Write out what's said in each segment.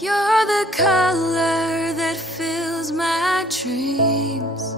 You're the color that fills my dreams.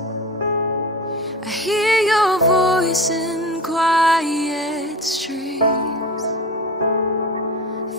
I hear your voice in quiet streams.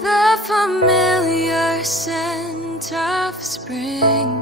The familiar scent of spring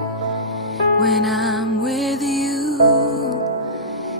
when I'm with you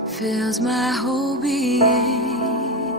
fills my whole being.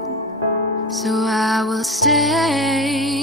So I will stay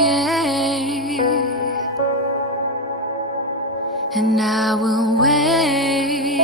and I will wait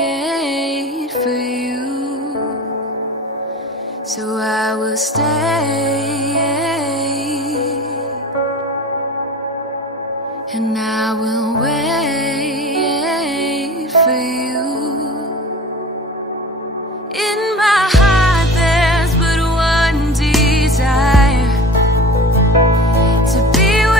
for you. So I will stay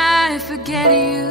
I forget you?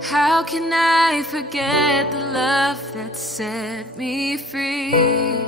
How can I forget the love that set me free?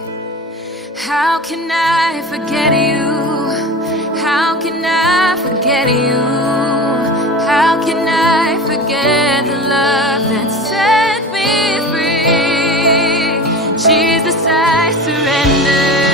How can I forget you? How can I forget you? How can I forget the love that set me free? Jesus, I surrender.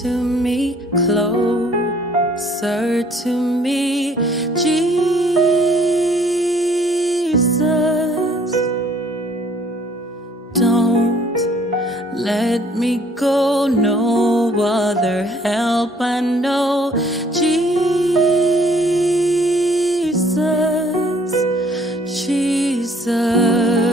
To me, closer to me,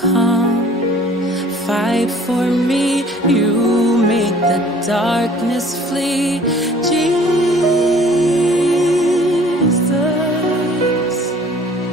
Come, fight for me. You make the darkness flee. Jesus,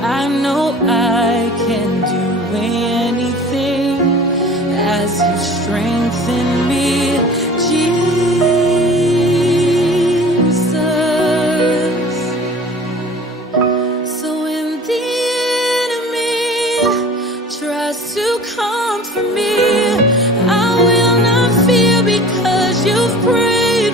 I know I can do anything as you strengthen me.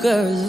Girl.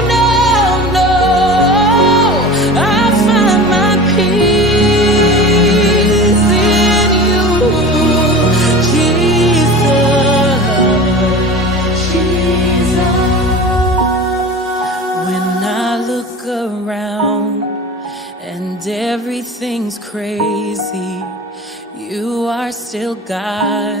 You are still God,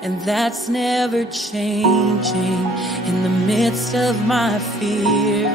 and that's never changing. In the midst of my fear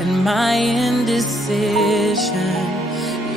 and my indecision,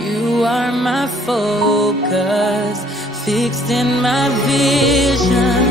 You are my focus, fixed in my vision.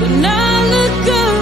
When I look up,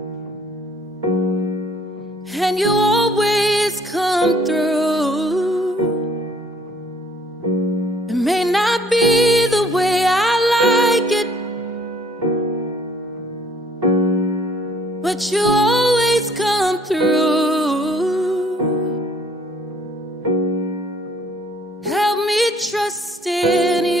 trust in you.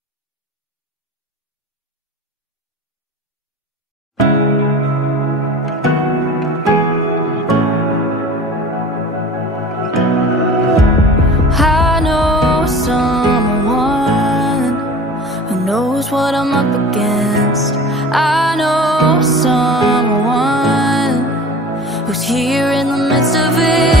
Who's here in the midst of it.